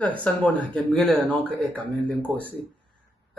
Eh sanibona ngiyabingelela nonke egameni lenkosi.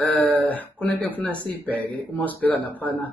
Eh kunento engifuna siyibheke uma sibheka laphana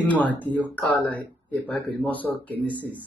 incwadi yokuqala yeBhayibheli Mose Genesis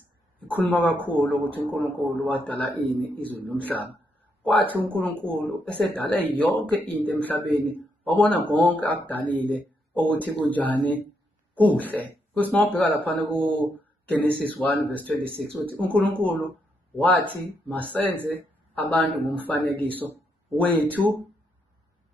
ikhuluma kakhulu ukuthi uNkulunkulu wadala ini izulu nomhlaba. Kwathi uNkulunkulu esedale yonke into emhlabeni wabona konke akudalile ukuthi kunjani kuhle. Kuthi mawubheka laphana ku Genesis 1 verse 26 uthi uNkulunkulu wathi masenze abantu ngomfanekiso wethu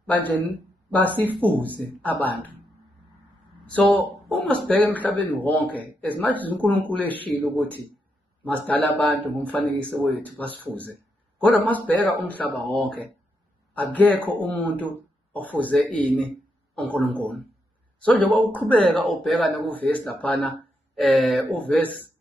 manje basifuze abantu. So uma sibheka emhlabeni wonke as much as uNkulunkulu eshilo ukuthi masidala abantu ngomfanekiso wethu basifuze. Kodwa masibheka umhlaba wonke akekho umuntu ofuze ini uNkulunkulu so njengoba uqhubeka ubheka nakuvesi laphana eh uvesi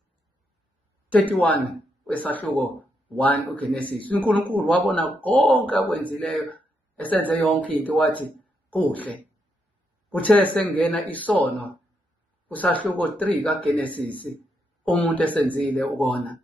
31 wesahluko 1 uGenesis uNkulunkulu wabona konke akwenzileyo esenze yonke into wathi kuhle. Kuthe sengena isono kusahluko 3 kaGenesis umuntu esenzile ukona.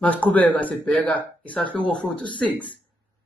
Masiqhubeka sibheka isahluko futhi u6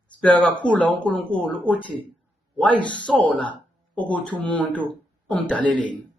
sibheka kakhulu uNkulunkulu uthi wayisola ukuthi umuntu umdaleleni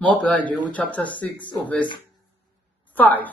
mawubheka nje uchapter 6 uverse 5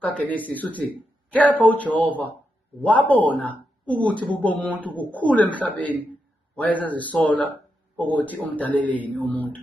kaGenesis uthi kepha uJehova wabona ukuthi kube umuntu kukhulu emhlabeni. Wayesazisola ukuthi umdaleleni umuntu.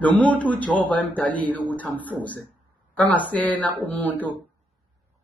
Lo muntu uJehova emdalile ukuthi amfuze kangasena umuntu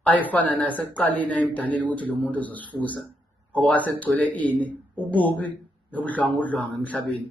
ayifana nasekuqaleni ayimdalile ukuthi lo muntu uzosifuza. Ngoba kasegcwele ini ububi nobudlwangudlwanga emhlabeni.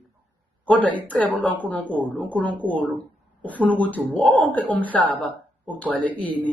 Kodwa icebo likaNkulunkulu uNkulunkulu ufuna ukuthi wonke umhlaba ugcwale ini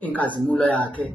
inkazimulo yakhe.